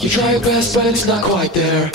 You try your best, but it's not quite there.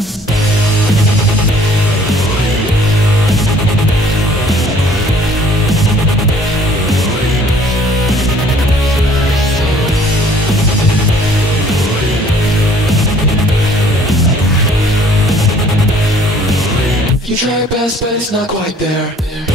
You try your best, but it's not quite there.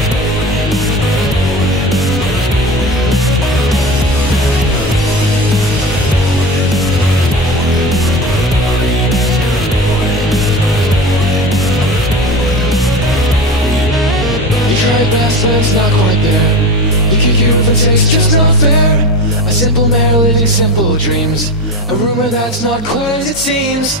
It's not quite there. You kick your roof it's just not fair. A simple living simple dreams. A rumor that's not quite as it seems.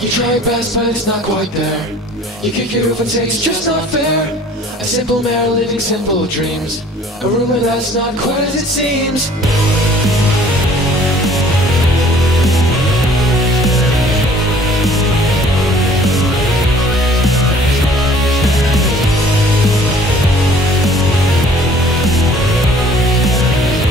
You try your best, but it's not quite there. You kick your roof and say it's just not fair. A simple mare living simple dreams. A rumor that's not quite as it seems.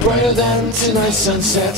Brighter than tonight's sunset.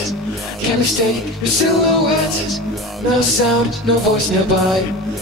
Can't mistake your silhouette. No sound, no voice nearby.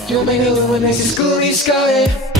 Your mane illuminates this gloomy sky.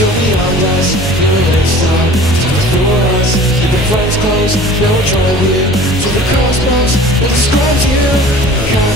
Go beyond us. And stop, time for us. Keep your friends close, no one trying to. To the cosmos, it describes you.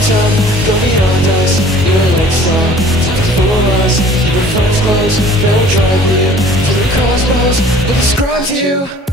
Tell, go beyond us. And stop, time for us. Keep your friends close, no to leave. To the cosmos, it describes you.